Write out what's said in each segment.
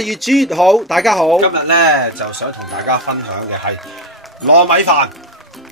系越煮越好，大家好。今日咧就想同大家分享嘅係糯米飯。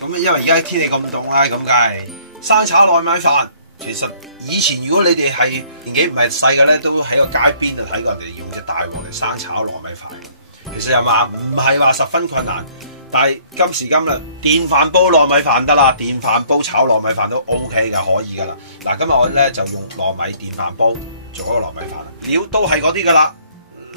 咁因為而家天氣咁凍啦，咁梗係生炒糯米飯。其實以前如果你哋係年紀唔係細嘅咧，都喺個街邊度睇過人哋用隻大鑊嚟生炒糯米飯。其實又話唔係話十分困難，但係今時今日電飯煲糯米飯得啦，電飯煲炒糯米飯都 OK 噶，可以噶啦。嗱，今日我咧就用糯米電飯煲做一個糯米飯，料都係嗰啲噶啦。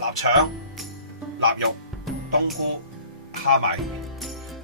臘腸、臘肉、冬菇、蝦米，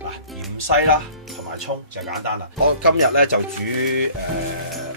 嗱芫茜啦，同埋葱就簡單啦。我今日咧就煮誒、呃、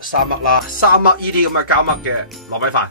三粒啦，三粒呢啲咁嘅膠粒嘅糯米飯。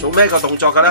做咩個動作嘅咧？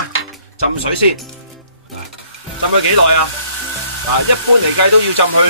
浸水先，浸佢幾耐啊？嗱，一般嚟計都要浸佢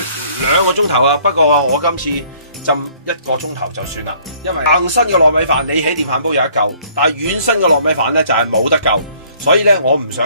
兩個鐘頭啊。不過我今次浸一個鐘頭就算啦，因為硬身嘅糯米飯你喺電飯煲有一嚿，但係軟身嘅糯米飯咧就係冇得救。所以咧，我唔想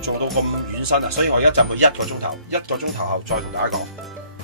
做到咁軟身啊，所以我而家浸佢一個鐘頭，一個鐘頭後再同大家講。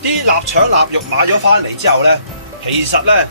啲臘腸臘肉買咗翻嚟之後咧，其實咧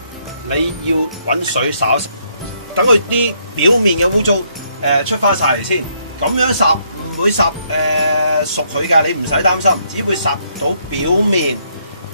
你要揾水灑，等佢啲表面嘅污糟誒出翻晒嚟先。咁樣灑唔會烚誒、熟佢㗎，你唔使擔心，只會烚到表面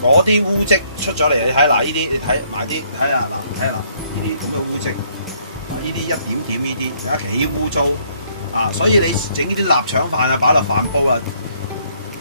嗰啲污漬出咗嚟。你睇嗱，呢啲你睇埋啲睇下嗱，睇下呢啲咁嘅污漬，呢啲一點點呢啲而家幾污糟。啊，所以你整呢啲臘腸飯啊，擺落飯煲啊，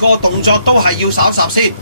個動作都係要烚烚先，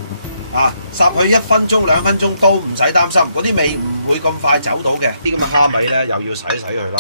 啊，烚佢一分鐘兩分鐘都唔使擔心，嗰啲味唔會咁快走到嘅。啲咁嘅蝦米咧，又要洗洗佢啦。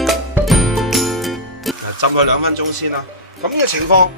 浸佢兩分鐘先啦。咁嘅情況，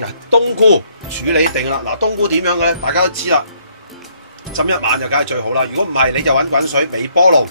嗱，冬菇處理定啦。嗱，冬菇點樣嘅咧？大家都知啦，浸一晚就梗係最好啦。如果唔係，你就揾滾水微波爐。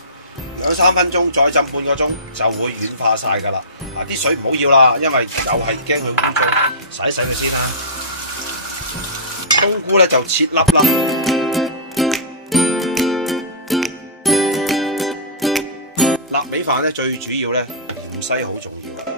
兩三分鐘，再浸半個鐘就會軟化晒噶啦。嗱，啲水唔好要啦，因為又係驚佢污糟，洗洗佢先啦。冬菇咧就切粒啦。臘味飯咧最主要咧芫茜好重要。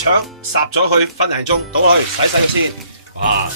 肠烚咗佢分零钟，倒落去洗洗先。哇！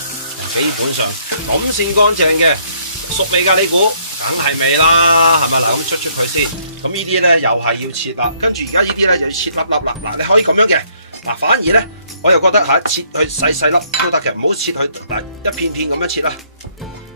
基本上咁先乾淨嘅，熟未㗎？你估？梗係未啦，係咪？嗱，咁出出佢先。咁呢啲咧又係要切啦。跟住而家呢啲咧就要切粒粒啦。嗱，你可以咁樣嘅。嗱，反而咧我又覺得吓切佢細細粒都得嘅，唔好切佢嗱一片片咁樣切啦。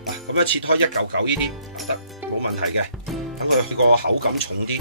嗱，咁樣切開一嚿嚿呢啲得冇問題嘅。佢個口感重啲。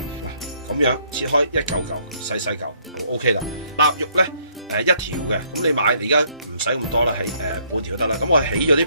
咁樣切開一嚿嚿細細嚿，OK 啦。臘肉咧誒一條嘅，咁你買而家唔使咁多啦，係誒半條得啦。咁我起咗啲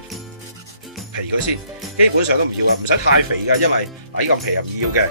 皮佢先，基本上都唔要啊，唔使太肥嘅，因為嗱呢個皮又唔要嘅，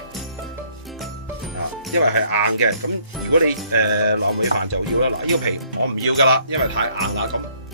啊，因為係硬嘅。咁如果你誒糯米飯就要啦，嗱呢個皮我唔要噶啦，因為太硬啦，咁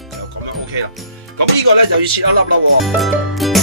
就咁樣 OK 啦。咁呢個咧就要切一粒粒喎。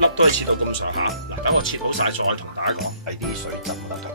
粒都係切到咁上下，嗱，等我切好晒再同大家講，係啲水浸得同。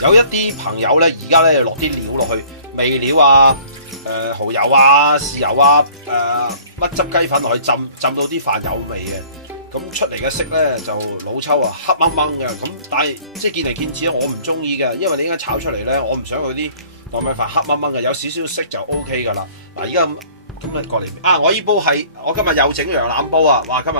有一啲朋友咧，而家咧落啲料落去，味料啊，誒、呃、蠔油啊、豉油啊，誒、乜汁雞粉落去浸，浸到啲飯有味嘅。咁出嚟嘅色咧就老抽啊，黑掹掹嘅。咁但係即係見仁見智啊，我唔中意嘅，因為你應該炒出嚟咧，我唔想佢啲糯米飯黑掹掹嘅，有少少色就 O K 噶啦。嗱，而家咁。今日過嚟啊！我依煲係我今日又整羊腩煲啊！哇！今日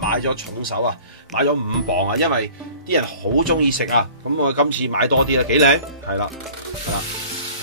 買咗重手啊，買咗五磅啊，因為啲人好中意食啊。咁我今次買多啲啦，幾靚係啦，係啦，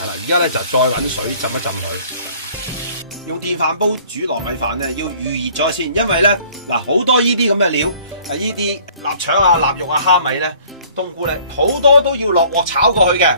係啦。而家咧就再揾水浸一浸佢。用電飯煲煮糯米飯咧，要預熱咗先，因為咧嗱好多呢啲咁嘅料，係呢啲臘腸啊、臘肉啊、蝦米咧、冬菇咧，好多都要落鑊炒過去嘅，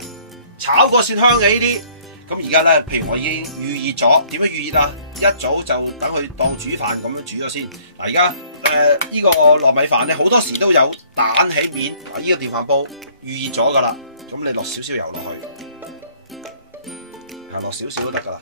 炒過先香嘅呢啲。咁而家咧，譬如我已經預熱咗，點樣預熱啊？一早就等佢當煮飯咁樣煮咗先。嗱，而家誒呢個糯米飯咧，好多時都有蛋喺面。啊，呢個電飯煲預熱咗噶啦，咁你落少少油落去，係落少少都得噶啦。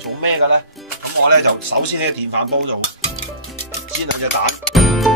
做咩嘅咧？咁我咧就首先喺電飯煲度煎兩隻蛋。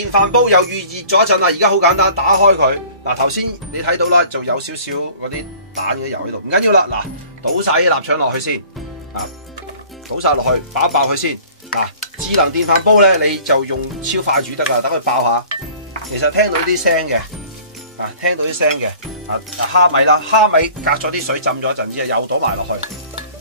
電飯煲又預熱咗一陣啦，而家好簡單，打開佢。嗱，頭先你睇到啦，就有少少嗰啲蛋嘅油喺度，唔緊要啦。嗱，倒晒啲臘腸落去先，啊，倒晒落去，爆一爆佢先。嗱，智能電飯煲咧，你就用超快煮得噶，等佢爆下。其實聽到啲聲嘅，啊，聽到啲聲嘅，啊蝦米啦，蝦米隔咗啲水浸咗一陣之後，又倒埋落去，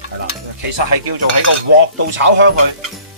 系啦。其實係叫做喺個鑊度炒香佢。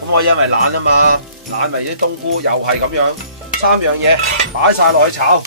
咁我因為懶啊嘛，懶咪啲冬菇又係咁樣，三樣嘢擺晒落去炒。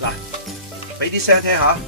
嗱，俾啲聲聽下，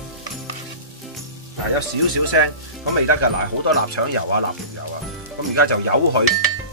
嗱有少少聲，咁未得㗎。嗱，好多臘腸油啊、臘肉油啊，咁而家就由佢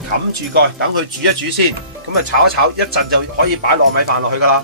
冚住蓋，等佢煮一煮先。咁啊炒一炒，一陣就可以擺糯米飯落去㗎啦。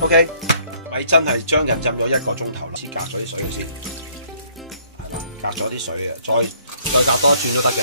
OK。米真係將人浸咗一個鐘頭，先隔咗啲水先，隔咗啲水啊，再再隔多一轉都得嘅，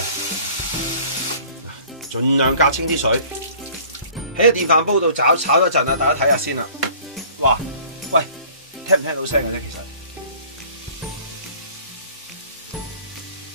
盡量隔清啲水。喺個電飯煲度炒炒咗陣啦，大家睇下先啦。哇，喂，聽唔聽到聲嘅啫？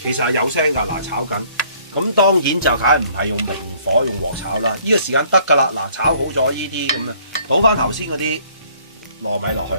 其實其實係有聲㗎，嗱，炒緊。咁當然就梗係唔係用明火用鑊炒啦。呢個時間得㗎啦，嗱，炒好咗呢啲咁啊，倒翻頭先嗰啲。糯米落去，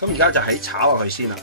咁而家就喺炒落去先啦。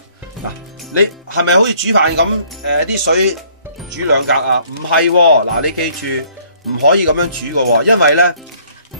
嗱，你係咪好似煮飯咁？诶、啲水煮兩格啊？唔係喎，嗱，你記住唔可以咁樣煮嘅，因為咧，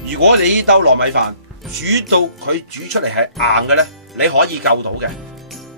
如果你呢兜糯米飯煮到佢煮出嚟係硬嘅咧，你可以救到嘅，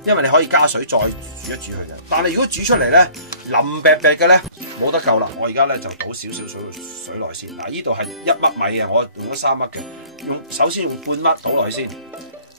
因為你可以加水再煮一煮佢嘅。但係如果煮出嚟咧腍白白嘅咧，冇得救啦！我而家咧就倒少少水水落先。嗱，呢度係一粒米嘅，我用咗三粒嘅。用首先用半粒倒落去先，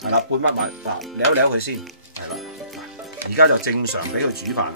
係啦，半粒米嗱，撩撩佢先，係啦。而家就正常俾佢煮飯啦，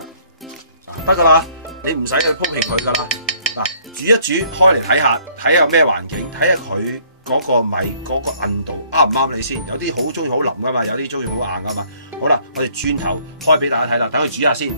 得噶啦，你唔使去鋪平佢噶啦。嗱，煮一煮，開嚟睇下，睇下咩環境，睇下佢嗰個米嗰個韌度啱唔啱你先。有啲好中意好腍噶嘛，有啲中意好硬噶嘛。好啦，我哋轉頭開俾大家睇啦，等佢煮下先。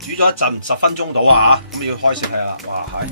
煮咗一陣十分鐘到啊嚇，咁要開食睇下啦。哇係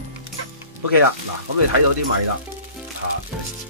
，OK 啦。嗱，咁你睇到啲米啦，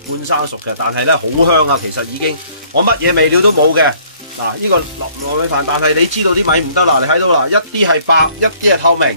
半生熟嘅，但係咧好香啊。其實已經我乜嘢味料都冇嘅。嗱、呢個糯糯米飯，但係你知道啲米唔得啦。你睇到啦，一啲係白，一啲係透明，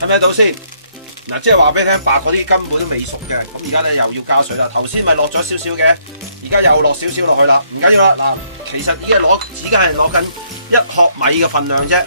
睇唔睇到先？嗱、即係話俾你聽，白嗰啲根本都未熟嘅。咁而家咧又要加水啦。頭先咪落咗少少嘅，而家又落少少落去啦。唔緊要啦。嗱、其實依家攞只係攞緊一殼米嘅份量啫。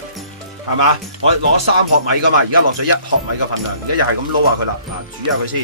係嘛？我攞三殼米噶嘛，而家落咗一殼米嘅份量，而家又係咁撈下佢啦。嗱，煮下佢先，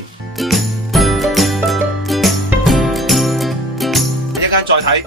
一陣間再睇，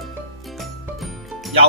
又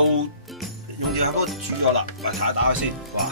用電飯煲煮咗啦。嚟睇下打開先，哇，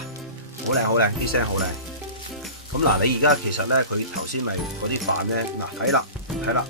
好靚好靚，啲聲好靚。咁嗱，你而家其實咧，佢頭先咪嗰啲飯咧，嗱睇啦睇啦，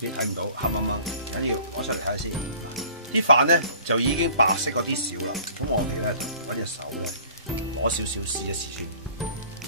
你睇唔到黑掹掹，緊要攞出嚟睇下先。啲飯咧就已經白色嗰啲少啦，咁我哋咧揾隻手咧。攞少少試一試先，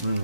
嗯，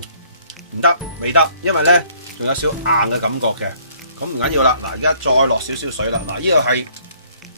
唔得，未得，因為咧仲有少硬嘅感覺嘅，咁唔緊要啦。嗱，而家再落少少水啦。嗱，呢個係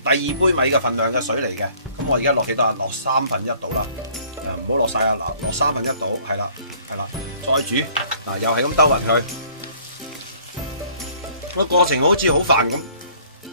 第二杯米嘅份量嘅水嚟嘅，咁我而家落幾多啊？落三分一度啦，唔好落晒啊！嗱，落三分一度，係啦，係啦，再煮，嗱，又係咁兜匀佢。個過程好似好煩咁，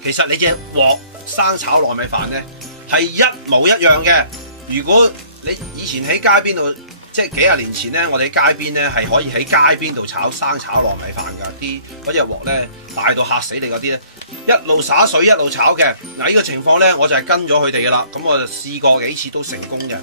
其實你隻鑊生炒糯米飯咧係一模一樣嘅。如果你以前喺街邊度，即係幾廿年前咧，我哋喺街邊咧係可以喺街邊度炒生炒糯米飯㗎，啲嗰隻鑊咧大到嚇死你嗰啲咧，一路灑水一路炒嘅。嗱，呢個情況咧，我就係跟咗佢哋㗎啦。咁我就試過幾次都成功嘅。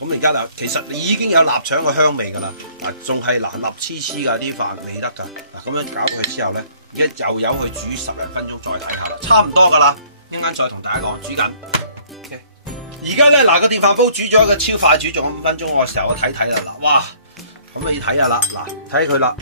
咁而家嗱，其實已經有臘腸嘅香味㗎啦。嗱，仲係嗱立黐黐㗎啲飯未得㗎。嗱，咁樣搞佢之後咧，而家又有去煮十零分鐘再睇下啦，差唔多㗎啦。一間再同大家講煮緊。而家咧，嗱個電飯煲煮咗一個超快煮，仲有五分鐘嘅時候，我睇睇啦，嗱，哇，咁你睇下啦，嗱，睇佢啦，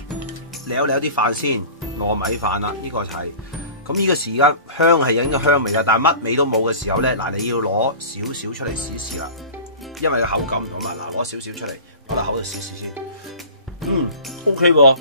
撩撩啲飯先，糯米飯啦，呢個就係，咁呢個時間香係影咗香味噶，但係乜味都冇嘅時候咧，嗱，你要攞少少出嚟試一試啦，因為個口感同埋，嗱，攞少少出嚟，攞落口度試試先，嗯，OK 喎，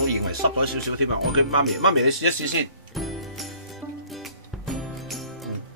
我認為濕咗少少添啊，我叫媽咪，媽咪你試一試先，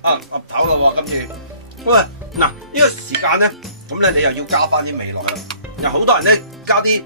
啊，岌頭啦喎，今次。喂，嗱呢個時間咧，咁咧你又要加翻啲味落去。有好多人咧加啲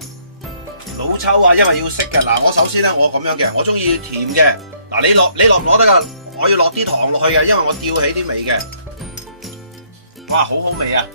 老抽啊，因為要識嘅。嗱，我首先咧我咁樣嘅，我中意甜嘅。嗱，你落你落唔落得噶？我要落啲糖落去嘅，因為我吊起啲味嘅。哇，好好味啊！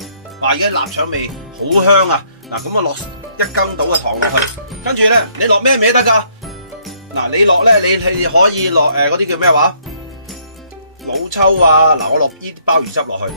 哇，而家臘腸味好香啊！嗱，咁我落一羹到嘅糖落去，跟住咧你落咩味得噶？嗱，你落咧你係可以落誒嗰啲叫咩話？老抽啊！嗱，我落呢啲鮑魚汁落去。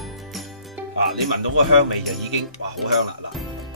啊！你聞到個香味就已經哇好香啦！嗱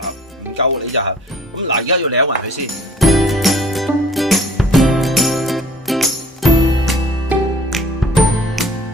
啊唔夠你就係咁嗱，而家要舐勻佢先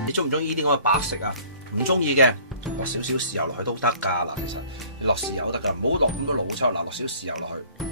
你中唔中意呢啲。咁嘅白色啊，唔中意嘅落少少豉油落去都得㗎嗱，其實你落豉油得㗎，唔好落咁多老抽嗱，落少豉油落去，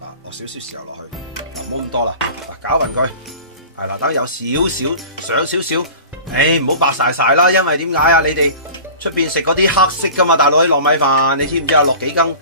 嗱落少少豉油落去，唔好咁多啦，嗱搅匀佢，系啦，等有少少上少少，诶唔好白晒晒啦，因為點解啊？你哋出边食嗰啲黑色㗎嘛，大佬啲糯米飯，你知唔知啊？落幾羹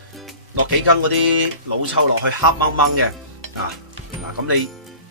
落幾羹嗰啲老抽落去黑掹掹嘅，啊嗱咁你。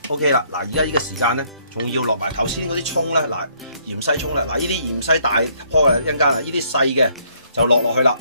O K 啦，嗱而家呢個時間咧，仲要落埋頭先嗰啲葱咧，嗱芫茜葱咧，嗱呢啲芫茜大棵嘅一間啊，呢啲細嘅就落落去啦，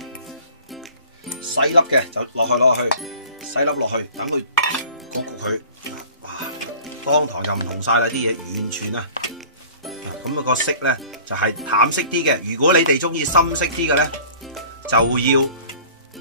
細粒嘅就落去落去，細粒落去，等佢焗焗佢，哇，當堂就唔同晒啦啲嘢，完全啊，咁、啊個色咧就係、淡色啲嘅，如果你哋中意深色啲嘅咧，就要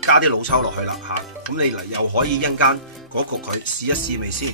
加啲老抽落去啦嚇，咁你嚟又可以一間焗焗佢試一試味先。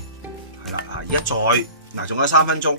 係啦，啊！而家再嗱，仲有三分鐘，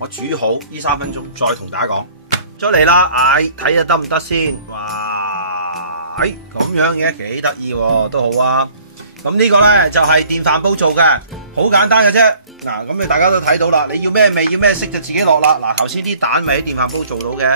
我煮好呢三分鐘，再同大家講。出嚟啦，唉，睇下得唔得先？哇，哎，咁樣嘅幾得意喎，都好啊。咁呢個咧就係電飯煲做嘅，好簡單嘅啫。嗱，咁你大家都睇到啦，你要咩味，要咩色就自己落啦。嗱，頭先啲蛋咪喺電飯煲做到嘅，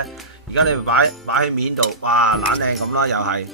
而家你咪擺擺喺面度，哇，懶靚咁啦，又係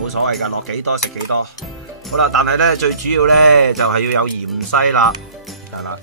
冇所謂噶，落幾多食幾多。好啦，但係咧最主要咧就係要有芫茜啦。係啦，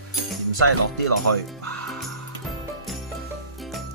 芫茜落啲落去，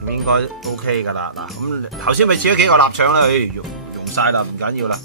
咁應該 OK 噶啦。嗱，咁頭先咪切咗幾個臘腸啦，誒，溶溶晒啦，唔緊要啦。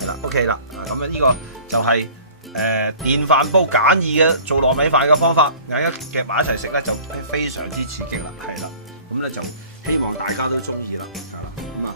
係啦，OK 啦。咁啊，呢個就係、是、誒、呃、電飯煲簡易嘅做糯米飯嘅方法，一夾埋一齊食咧就非常之刺激啦。係啦，咁咧就希望大家都中意啦。係啦，咁啊，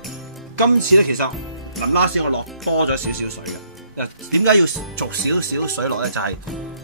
今次咧其實林拉先我落多咗少少水嘅。點解要逐少少水落咧？就係、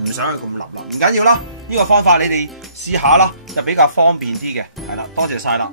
唔想佢咁腍啦。唔緊要啦，呢、個方法你哋試下啦，就比較方便啲嘅。係啦，多謝晒啦。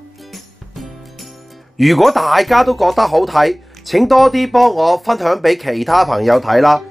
如果大家都覺得好睇，請多啲幫我分享俾其他朋友睇啦。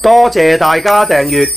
多謝大家訂閱，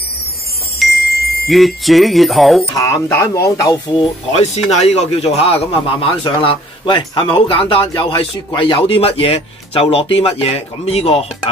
越煮越好。咸蛋黄豆腐海鲜啊，呢、這個叫做吓，咁啊慢慢上啦。喂，系咪好简单？又系雪柜有啲乜嘢就落啲乜嘢，咁呢、這個、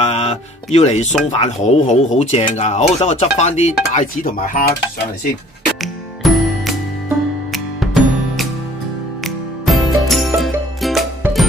要嚟送饭好好好正噶。好，等我执翻啲帶子同埋虾上嚟先。